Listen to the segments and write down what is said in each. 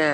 นะ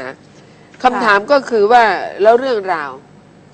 คำถามก็คือว่าแล้วเรื่องราว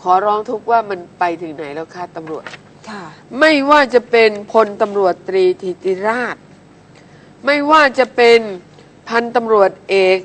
ขอร้องทุกข์ว่ามันไปถึงไหนแล้วคะตำรวจ ค่ะ ไม่ว่าจะเป็นพลตำรวจตรีธิติราช ไม่ว่าจะเป็นพันตำรวจเอก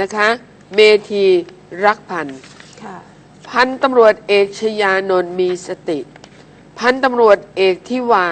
นะคะ เมธีรักพันธ์ค่ะ พันตำรวจเอกชยานนท์มีสติ พันตำรวจเอกทิวา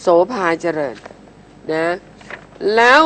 โสภาเจริญนะแล้ว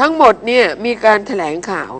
ทั้งหมดเนี่ยมีการแถลงข่าว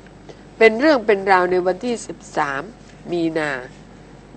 เป็นเรื่องเป็นราวในวันที่ 13 มีนา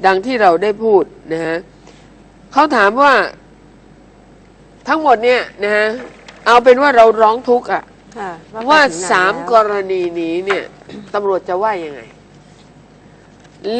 ดังที่เราได้พูดนะฮะเขาถามว่าทั้งหมดเนี่ยนะฮะเอาเป็นว่าเราร้องทุกข์อะค่ะว่าไปถึงไหนสามแล้วกรณีนี้เนี่ยตำรวจจะว่ายังไง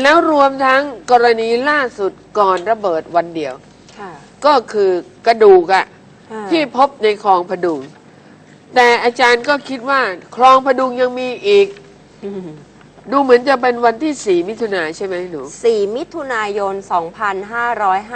แล้วรวมทั้งกรณีล่าสุดก่อนระเบิดวันเดียวค่ะก็คือกระดูกอะค่ะที่พบในคลองพดุง แต่อาจารย์ก็คิดว่า คลองพดุงยังมีอีก ดูเหมือนจะเป็นวันที่สี่มิถุนาใช่ไหมหนู 4 มิถุนายน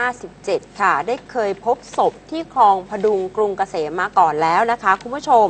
2557 ค่ะ ได้เคยพบศพที่คลองพดุงกรุงเกษมมาก่อนแล้วนะคะ คุณผู้ชม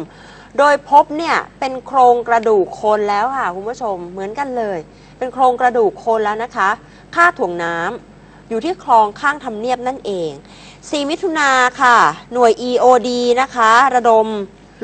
โดยพบเนี่ยเป็นโครงกระดูกคนแล้วค่ะ คุณผู้ชมเหมือนกันเลย เป็นโครงกระดูกคนแล้วนะคะ ค่าถ่วงน้ำอยู่ที่คลองข้างทำเนียบนั่นเอง 4 มิถุนาค่ะ หน่วย EOD นะคะ ระดม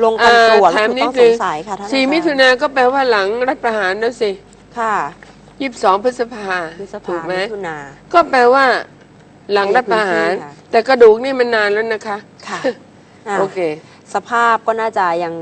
ลงกันตรวจอ่าวัตถุถามนิต้ดองนึสงงสัยค่ะท่านสี่อาจารย์มิถุนาก็แปลว่าหลังรัฐประหารนะสิค่ะยี่สิบสองพฤษภาพฤษถูภากไหมมิถุนา ก็แปลว่าหลังรัฐประหาร ในพื้นที่ค่ะ แต่กระดูกนี่มันนานแล้วนะคะ ค่ะอะโอเค สภาพก็น่าจะยัง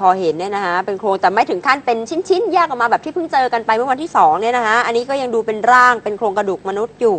พอเห็นเนี่ยนะคะเป็นโครงแต่ไม่ถึงขั้นเป็นชิ้นๆแยกออกมาแบบที่เพิ่งเจอกันไปเมื่อวันที่2เนี่ยนะคะอันนี้ก็ยังดูเป็นร่างเป็นโครงกระดูกมนุษย์อยู่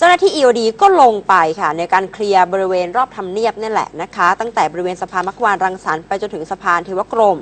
เจ้าหน้าที่ EOD ก็ลงไปค่ะ ในการเคลียร์บริเวณรอบทำเนียบนี่แหละนะคะ ตั้งแต่บริเวณสะพานมักวานรังสรรค์ไปจนถึงสะพานเทวกรม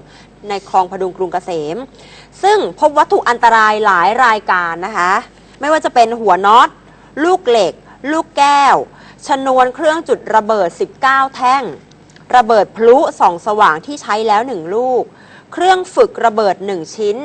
ในคลองพดุงกรุงเกษม ซึ่งพบวัตถุอันตรายหลายรายการนะคะ ไม่ว่าจะเป็นหัวน็อต ลูกเหล็ก ลูกแก้ว ชนวนเครื่องจุดระเบิด 19 แท่ง ระเบิดพลุส่องสว่างที่ใช้แล้ว 1 ลูก เครื่องฝึกระเบิด 1 ชิ้น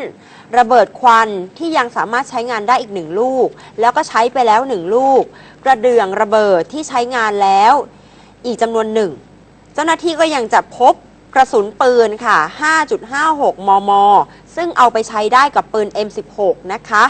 ระเบิดควันที่ยังสามารถใช้งานได้อีก1ลูก แล้วก็ใช้ไปแล้ว1ลูก กระเดื่องระเบิดที่ใช้งานแล้ว อีกจำนวนหนึ่ง เจ้าหน้าที่ก็ยังจะพบกระสุนปืนค่ะ 5.56 มม ซึ่งเอาไปใช้ได้กับปืน M16 นะคะ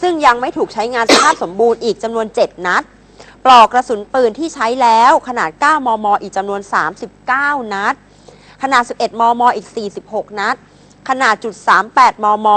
ซึ่งยังไม่ถูกใช้งานสภาพสมบูรณ์อีกจำนวน 7 นัด ปลอกกระสุนปืนที่ใช้แล้วขนาด 9 มม อีกจำนวน 39 นัด ขนาด 11 มม อีก 46 นัด ขนาดจุด38 มม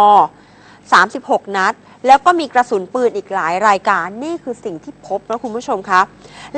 36 นัด แล้วก็มีกระสุนปืนอีกหลายรายการ นี่คือสิ่งที่พบนะคุณผู้ชมคะ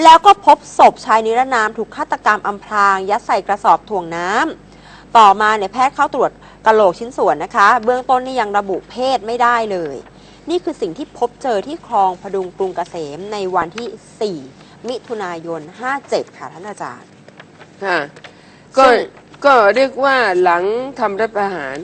แล้วก็พบศพชายนิรนามถูกฆาตกรรมอำพราง ยัดใส่กระสอบถ่วงน้ำต่อมาเนี่ยแพทย์เข้าตรวจกระโหลกชิ้นส่วนนะคะ เบื้องต้นนี่ยังระบุเพศไม่ได้เลย นี่คือสิ่งที่พบเจอที่คลองพดุงกรุงเกษมในวันที่ 4 มิถุนายน 57 ค่ะท่านอาจารย์ค่ะก็ซึ่ง ก็เรียกว่าหลังทำรัฐประหาร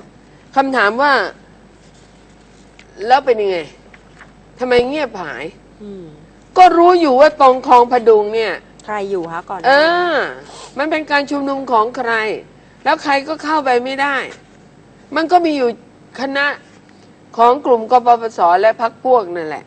คำถามว่า แล้วเป็นยังไงทำไมเงียบหาย อืมก็รู้อยู่ว่าตรงคลองพดุงเนี่ย ใครอยู่คะก่อนหเอน้านี้อ มันเป็นการชุมนุมของใคร แล้วใครก็เข้าไปไม่ได้ มันก็มีอยู่คณะของกลุ่มกปปสและพักพวกนั่นแหละ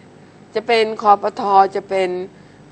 จะเป็นคอปทจะเป็น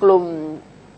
กลุ่ม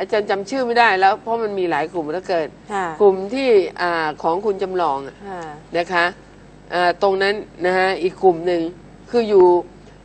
อาจารย์จำชื่อไม่ได้แล้ว เพราะมันมีหลายกลุ่มแล้วเกิด ค่ะกลุ่มที่อ่าของคุณจำลองอะค่ะ นะคะอ่าตรงนั้นนะฮะอีกกลุ่มหนึ่งคืออยู่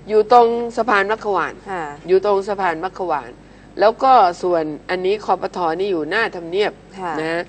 อยู่ตรงสะพานมัคควาน ค่ะ อยู่ตรงสะพานมัคควาน แล้วก็ส่วนอันนี้คอปทนี่อยู่หน้าทำเนียบค่ะนะฮะ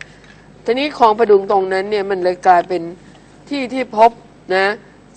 ทีนี้คลองประดุงตรงนั้นเนี่ยมันเลยกลายเป็นที่ที่พบนะ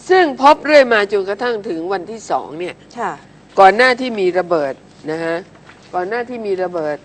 ซึ่งพบเรื่อยมาจนกระทั่งถึงวันที่สองเนี่ย ค่ะ ก่อนหน้าที่มีระเบิดนะฮะ ก่อนหน้าที่มีระเบิด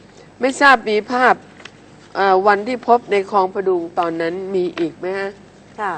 ไม่ทราบมีภาพเอ่อวันที่พบในคลองประดุงตอนนั้นมีอีกไหมฮะค่ะ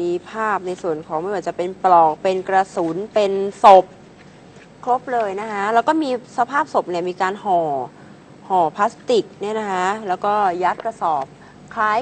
มีภาพในส่วนของไม่ว่าจะเป็นปลอกเป็นกระสุนเป็นศพ ครบเลยนะคะแล้วก็มีสภาพศพเนี่ยมีการห่อห่อพลาสติกเนี่ยนะคะแล้วก็ยัดกระสอบคล้าย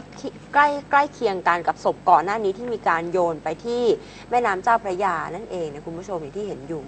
ใกล้ใกล้เคียงกันกับศพก่อนหน้านี้ที่มีการโยนไปที่แม่น้ำเจ้าพระยานั่นเองนะคุณผู้ชมอย่างที่เห็นอยู่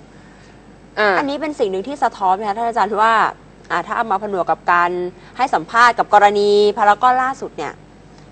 อ่าอันนี้เป็นสิ่งหนึ่งที่สะท้อนนะคะท่านอาจารย์ว่า อ่าถ้าเอามาผนวกกับการให้สัมภาษณ์กับกรณีพารากอนล่าสุดเนี่ย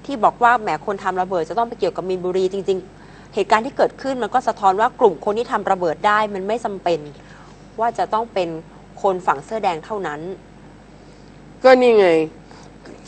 ที่บอกว่าแหมคนทำระเบิดจะต้องไปเกี่ยวกับมีนบุรีจริง ๆ เหตุการณ์ที่เกิดขึ้นมันก็สะท้อนว่ากลุ่มคนที่ทำระเบิดได้มันไม่จำเป็น ว่าจะต้องเป็นคนฝั่งเสื้อแดงเท่านั้น ก็นี่ไง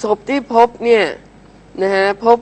ศพที่พบเนี่ยนะฮะพบ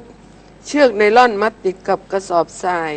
เชือกไนล่อนมัดติดกับกระสอบทราย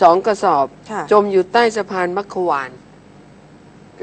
สองกระสอบค่ะจมอยู่ใต้สะพานมัคควาน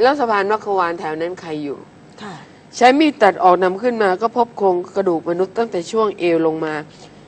แล้วสะพานมัคควานแถวนั้นใครอยู่ ค่ะ ใช้มีดตัดออกนำขึ้นมาก็พบโครงกระดูกมนุษย์ตั้งแต่ช่วงเอวลงมา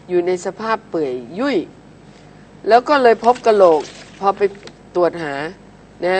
อยู่ในสภาพเปื่อยยุ่ย แล้วก็เลยพบกระโหลก พอไปตรวจหานะ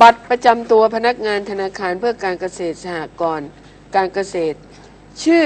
บัตรประจำตัวพนักงานธนาคารเพื่อการเกษตรสหกรณ์การเกษตร ชื่อ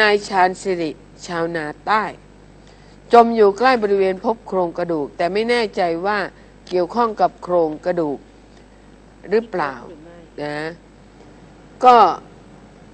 นายชาญสิริชาวนาใต้ จมอยู่ใกล้บริเวณพบโครงกระดูก แต่ไม่แน่ใจว่าเกี่ยวข้องกับโครงกระดูก หรือเปล่านะก็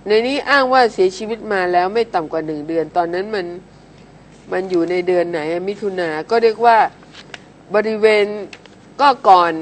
ในนี้อ้างว่าเสียชีวิตมาแล้วไม่ต่ำกว่าหนึ่งเดือน ตอนนั้นมันมันอยู่ในเดือนไหนอะมิถุนาก็เรียกว่าบริเวณก็ก่อน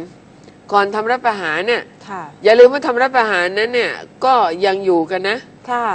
ก่อนทำรัฐประหารเนี่ยค่ะอย่าลืมว่าทำรัฐประหารนั้นเนี่ย ก็ยังอยู่กันนะค่ะ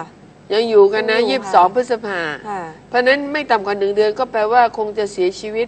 ยังอยู่กันนะยังอยู่ยี่สิบสค่ะองพฤษภาค่ะเพราะฉะนั้นไม่ต่ำกว่าหนึ่งเดือนก็แปลว่าคงจะเสียชีวิต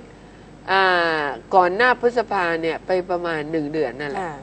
อ่าก่อนหน้าพฤษภาเนี่ยไปประมาณหนึ่งเดือนนั่นแหละค่ะ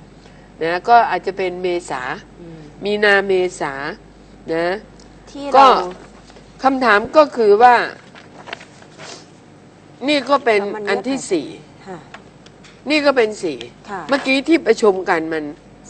นะก็อาจจะเป็นเมษาอืมมีนาเมษานะที่ก็เราคำถามก็คือว่า นี่ก็เป็นแล้วมันอันที่เงียบสี่ค่ะนี่ก็เป็นสี่ค่ะเมื่อกี้ที่ประชุมกันมัน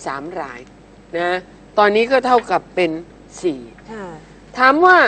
สามรายนะตอนนี้ก็เท่ากับเป็นสี่ค่ะถามว่า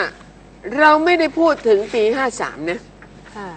เราไม่ได้พูดถึงปีห้าสามนะค่ะ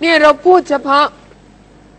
เนี่ยเราพูดเฉพาะ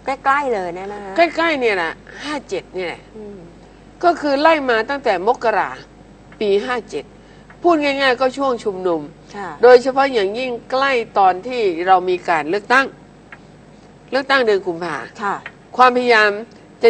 ใกล้ๆเลยเนี่ยนะคะใกล้ๆเนี่ยแหละห้าเจ็ดเนี่ยแหละ อืมก็คือไล่มาตั้งแต่มกราปีห้าเจ็ดพูดง่าย ๆ ก็ช่วงชุมนุม ค่ะโดยเฉพาะอย่างยิ่งใกล้ตอนที่เรามีการเลือกตั้ง เลือกตั้งเดือนกุมภาค่ะ ความพยายามจะ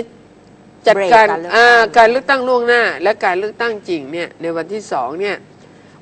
จัดเบรกการการเลือกตั้ง อ่าการเลือกตั้งล่วงหน้า และการเลือกตั้งจริงเนี่ยในวันที่สองเนี่ย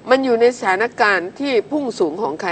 มันอยู่ในสถานการณ์ที่พุ่งสูงของใคร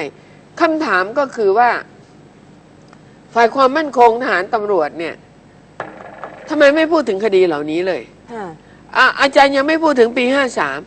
คำถามก็คือว่า ฝ่ายความมั่นคงทหารตำรวจเนี่ยทำไมไม่พูดถึงคดีเหล่านี้เลยค่ะอะอาจารย์ยังไม่พูดถึงปีห้าสาม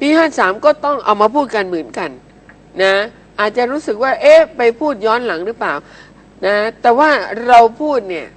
ปีห้าสามก็ต้องเอามาพูดกันเหมือนกันนะอาจจะรู้สึกว่า เอ๊ะ ไปพูดย้อนหลังหรือเปล่านะแต่ว่าเราพูดเนี่ย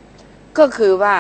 ก็คือว่า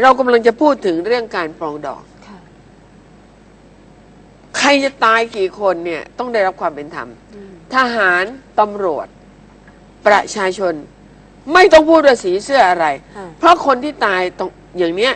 เรากำลังจะพูดถึงเรื่องการปรองดองค่ะใครจะตายกี่คนเนี่ย ต้องได้รับความเป็นธรรม อืม ทหาร ตำรวจ ประชาชน ไม่ต้องพูดว่าสีเสื้ออะไรค่ะเพราะคนที่ตายตรงอย่างเนี้ย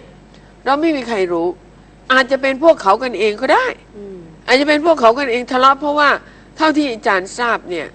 เราไม่มีใครรู้ อาจจะเป็นพวกเขากันเองก็ได้อืมอาจจะเป็นพวกเขากันเองทะเลาะเพราะว่าเท่าที่อาจารย์ทราบเนี่ย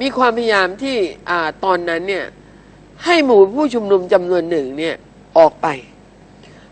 มีความพยายามที่อาตอนนั้นเนี่ยให้หมู่ผู้ชุมนุมจำนวนหนึ่งเนี่ยออกไป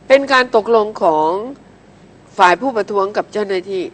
เป็นการตกลงของฝ่ายผู้ประท้วงกับเจ้าหน้าที่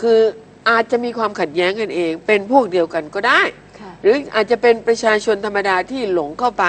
คืออาจจะมีความขัดแย้งกันเอง เป็นพวกเดียวกันก็ได้ค่ะ หรืออาจจะเป็นประชาชนธรรมดาที่หลงเข้าไป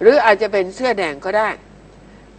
หรืออาจจะเป็นเสื้อแดงก็ได้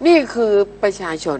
นี่คือประชาชน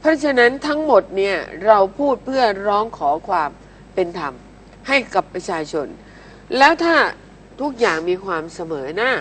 เพราะฉะนั้นทั้งหมดเนี่ยเราพูดเพื่อร้องขอความเป็นธรรมให้กับประชาชน แล้วถ้าทุกอย่างมีความเสมอหน้า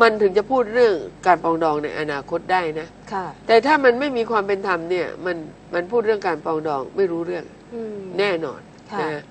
มันถึงจะพูดเรื่องการปรองดองในอนาคตได้นะค่ะแต่ถ้ามันไม่มีความเป็นธรรมเนี่ยมันมันพูดเรื่องการปรองดองไม่รู้เรื่องอืมแน่นอนค่ะนะ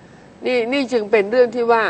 นี่นี่จึงเป็นเรื่องที่ว่า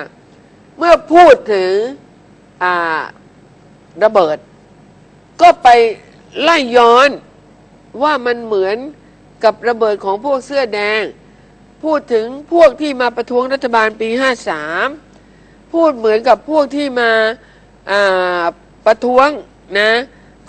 เมื่อพูดถึงอ่าระเบิด ก็ไปไล่ย้อนว่ามันเหมือนกับระเบิดของพวกเสื้อแดง พูดถึงพวกที่มาประท้วงรัฐบาลปี 53 พูดเหมือนกับพวกที่มาอ่าประท้วงนะ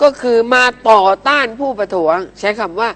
ก็คือมาต่อต้านผู้ประท้วง ใช้คำว่า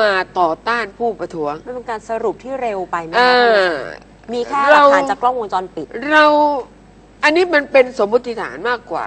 มาต่อต้านผู้ประท้วงมันเป็นการสรุปที่เร็วไปไหมอ่าคะ มีแค่หลักฐานจากกล้องวงจรปิด เราอันนี้มันเป็นสมมติฐานมากกว่า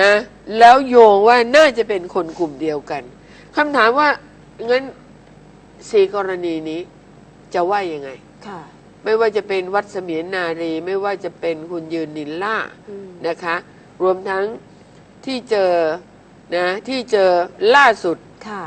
นะ แล้วโยงว่าน่าจะเป็นคนกลุ่มเดียวกันคำถามว่างั้นสี่กรณีนี้จะว่ายังไง ค่ะ ไม่ว่าจะเป็นวัดเสมียนนารี ไม่ว่าจะเป็นคุณยืนนินล่าอืม นะคะ รวมทั้งที่เจอนะที่เจอล่าสุด ค่ะ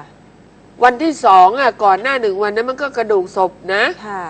วันที่สองอะก่อนหน้าหนึ่งวันนั้นมันก็กระดูกศพนะ ค่ะ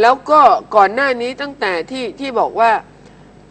แล้วก็ก่อนหน้านี้ตั้งแต่ที่ที่บอกว่า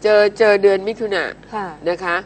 เจอเจอเดือนมิถุนาค่ะ นะคะ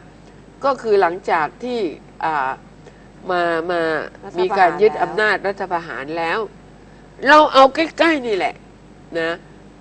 ก็คือหลังจากที่อ่ามามารัฐประหารมีการยึดแล้ว อำนาจรัฐประหารแล้ว เราเอาใกล้ๆนี่แหละนะ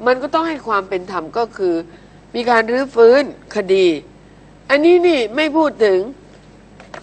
มันก็ต้องให้ความเป็นธรรมก็คือ มีการรื้อฟื้นคดี อันนี้นี่ไม่พูดถึง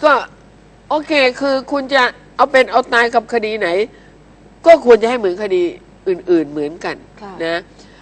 ก็โอเคคือคุณจะเอาเป็นเอาตายกับคดีไหน ก็ควรจะให้เหมือนคดี อื่นๆเหมือนกันค่ะนะ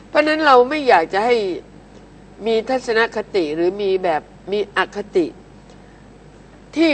เพราะฉะนั้นเราไม่อยากจะให้มีทัศนคติหรือมีแบบมีอคติ ที่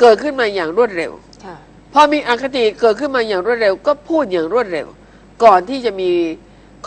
เกิดขึ้นมาอย่างรวดเร็วค่ะพอมีอคติเกิดขึ้นมาอย่างรวดเร็ว ก็พูดอย่างรวดเร็ว ก่อนที่จะมี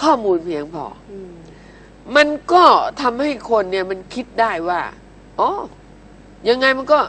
ข้อมูลเพียงพออืมมันก็ทำให้คนเนี่ยมันคิดได้ว่าอ๋อยังไงมันก็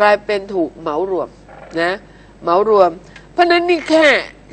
กลายเป็นถูกเหมารวมนะ เหมารวม เพราะฉะนั้นนี่แค่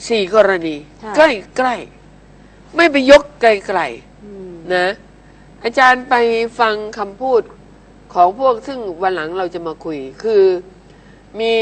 สี่กรณี ค่ะ ใกล้ใกล้ๆไม่ไปยกไกลอืมๆนะ อาจารย์ไปฟังคำพูดของพวกซึ่งวันหลังเราจะมาคุย คือมี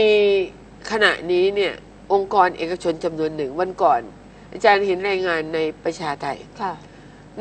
ขณะนี้เนี่ย องค์กรเอกชนจำนวนหนึ่งวันก่อน อาจารย์เห็นรายงานในประชาไทย ค่ะ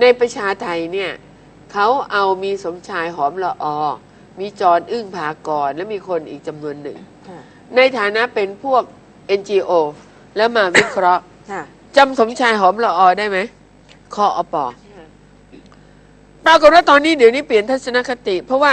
ในประชาไทยเนี่ยเขาเอามีสมชายหอมละออ มีจรอึ้งผากรและมีคนอีกจำนวนหนึ่ง ค่ะ ในฐานะเป็นพวก NGO แล้วมาวิเคราะห์ค่ะจำสมชายหอมละออได้ไหมคออปอปรากฏว่าตอนนี้เดี๋ยวนี้เปลี่ยนทัศนคติ เพราะว่า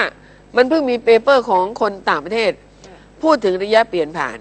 มันเพิ่งมีเปเปอร์ของคนต่างประเทศ พูดถึงระยะเปลี่ยนผ่าน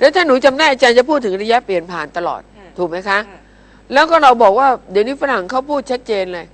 แล้วถ้าหนูจำได้อาจารย์จะพูดถึงระยะเปลี่ยนผ่านตลอดถูกไหมคะ แล้วก็เราบอกว่าเดี๋ยวนี้ฝรั่งเขาพูดชัดเจนเลย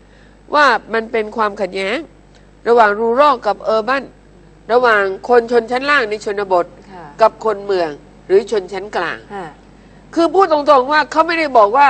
ว่ามันเป็นความขัดแย้ง ระหว่างรูรอกับเออร์บันระหว่างคนชนชั้นล่างในชนบทค่ะกับคนเมืองหรือชนชั้นกลาง ค่ะคือพูดตรงๆว่าเขาไม่ได้บอกว่า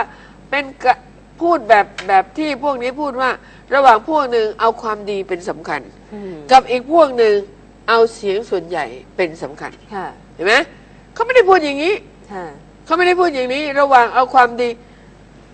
เป็นกะพูดแบบแบบที่พวกนี้พูดว่า ระหว่างพวกหนึ่งเอาความดีเป็นสำคัญ อืมกับอีกพวกหนึ่งเอาเสียงส่วนใหญ่เป็นสำคัญค่ะเห็นไหมเขาไม่ได้พูดอย่างนี้ ค่ะ เขาไม่ได้พูดอย่างนี้ระหว่างเอาความดี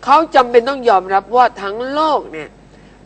เขาจำเป็นต้องยอมรับว่าทั้งโลกเนี่ย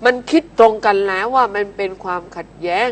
มันคิดตรงกันแล้วว่ามันเป็นความขัดแย้ง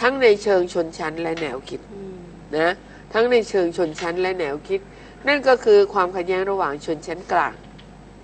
ทั้งในเชิงชนชั้นและแนวคิดอืมนะทั้งในเชิงชนชั้นและแนวคิด นั่นก็คือความขัดแย้งระหว่างชนชั้นกลาง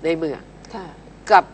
ในเมืองค่ะกับ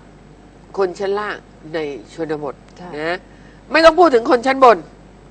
คนชั้นล่างในชนบทค่ะนะไม่ต้องพูดถึงคนชั้นบน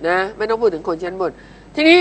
นะไม่ต้องพูดถึงคนชั้นบน ทีนี้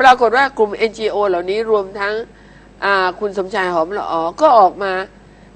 ปรากฏว่ากลุ่ม NGO เหล่านี้รวมทั้งอ่าคุณสมชายหอมละออก็ออกมา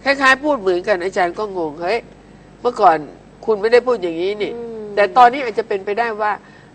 คล้ายๆ พูดเหมือนกันอาจารย์ก็งงเฮ้ยเมื่อก่อนคุณไม่ได้พูดอย่างนี้นี่อืมแต่ตอนนี้อาจจะเป็นไปได้ว่า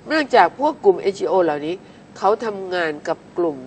เนื่องจากพวกกลุ่ม NGO เหล่านี้ เขาทำงานกับกลุ่ม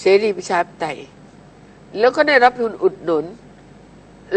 เสรีประชาธิปไตย แล้วก็ได้รับทุนอุดหนุน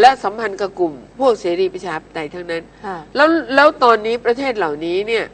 และสัมพันธ์กับกลุ่ม พวกเสรีประชาธิปไตยทั้งนั้นค่ะแล้วแล้วตอนนี้ประเทศเหล่านี้เนี่ย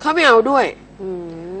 เขาไม่เอาด้วยอืม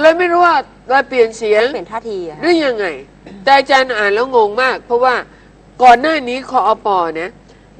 เลยไม่รู้ว่าเราเปลี่ยนเสียงเปลี่ยนท่าทีอะหรือยังไง แต่อาจารย์อ่านแล้วงงมาก เพราะว่าก่อนหน้านี้คออปอนะ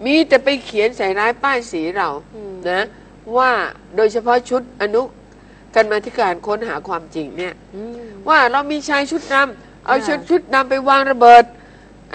มีแต่ไปเขียนใส่ร้ายป้ายสีเราอืมนะว่าโดยเฉพาะชุดอนุกันมาธิการค้นหาความจริงเนี่ยอืมว่าเรามีชายชุดดำ เอาค่ะชุดชุดดำไปวางระเบิด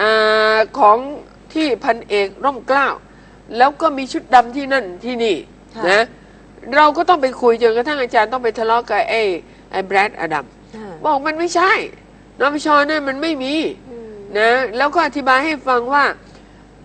อาของที่พันเอกร่มเกล้า แล้วก็มีชุดดำที่นั่นที่นี่นะเราก็ต้องไปคุยจนกระทั่งอาจารย์ต้องไปทะเลาะกับไอ้ไอ้แบรดอดัมค่ะบอกมันไม่ใช่นปชนั่นมันไม่มีอืมนะแล้วก็อธิบายให้ฟังว่า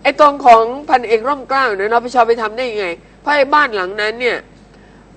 ไอ้ตรงของพันเอกร่มเกล้าเนี่ยนปชไปทำได้ยังไง เพราะไอ้บ้านหลังนั้นเนี่ย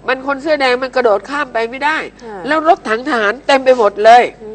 มันคนเสื้อแดงมันกระโดดข้ามไปไม่ได้ค่ะแล้วรถถังทหารเต็มไปหมดเลยอืม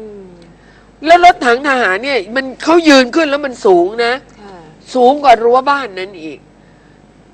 แล้วรถถังทหารเนี่ย มันเขายืนขึ้นแล้วมันสูงนะ ค่ะสูงกว่ารั้วบ้านนั้นอีก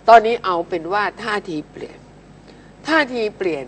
ตอนนี้เอาเป็นว่าท่าทีเปลี่ยน ท่าทีเปลี่ยน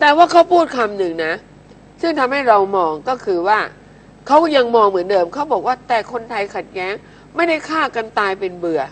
แต่ว่าเขาพูดคำหนึ่งนะ ซึ่งทำให้เรามองก็คือว่า เขายังมองเหมือนเดิม เขาบอกว่าแต่คนไทยขัดแย้ง ไม่ได้ฆ่ากันตายเป็นเบื่อ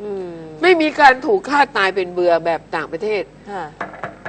อืมไม่มีการถูกฆ่าตายเป็นเบื่อแบบต่างประเทศ ค่ะ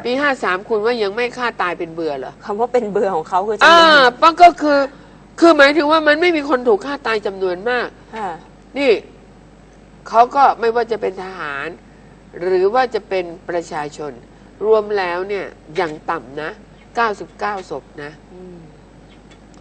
ปีห้าสามคุณว่ายังไม่ฆ่าตายเป็นเบื่อเหรอคำว่าเป็นเบื่อของเขาคือจำนอ่าวนหนึ่งปังก็คือ คือหมายถึงว่ามันไม่มีคนถูกฆ่าตายจำนวนมาก ค่ะ นี่เขาก็ไม่ว่าจะเป็นทหาร หรือว่าจะเป็นประชาชน รวมแล้วเนี่ยอย่างต่ำนะ 99ศพนะ อืม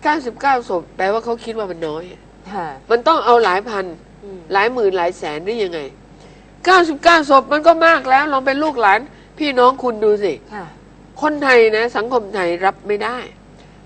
99ศพแปลว่าเขาคิดว่ามันน้อย ค่ะ มันต้องเอาหลายพัน อืมหลายหมื่นหลายแสนหรือยังไง 99ศพมันก็มากแล้วลองเป็นลูกหลาน พี่น้องคุณดูสิ ค่ะ คนไทยนะ สังคมไทยรับไม่ได้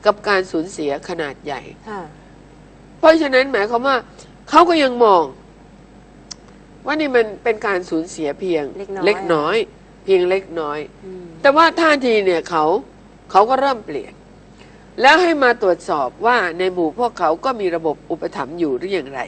กับการสูญเสียขนาดใหญ่ ค่ะเพราะฉะนั้นหมายความว่าเขาก็ยังมอง ว่านี่มันเป็นการสูญเสียเพียงเล็กน้อยน้อย เพียงเล็กน้อย อืมแต่ว่าท่าทีเนี่ยเขาเขาก็เริ่มเปลี่ยน แล้วให้มาตรวจสอบว่าในหมู่พวกเขาก็มีระบบอุปถัมภ์อยู่หรืออย่างไร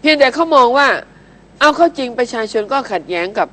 เพียงแต่เขามองว่า เอาเข้าจริงประชาชนก็ขัดแย้งกับ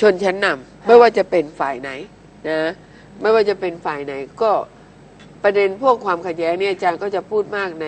ชนชั้นนำไม่ว่าจะเป็นฝ่ายไหนนะ ไม่ว่าจะเป็นฝ่ายไหนก็ ประเด็นพวกความขัดแย้งเนี่ยอาจารย์ก็จะพูดมากใน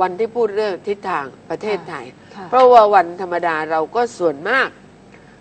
วันที่พูดเรื่องทิศทางประเทศไทยค่ะเพราะว่าวันธรรมดาเราก็ส่วนมาก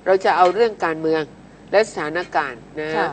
เราจะเอาเรื่องการเมืองและสถานการณ์นะค่ะ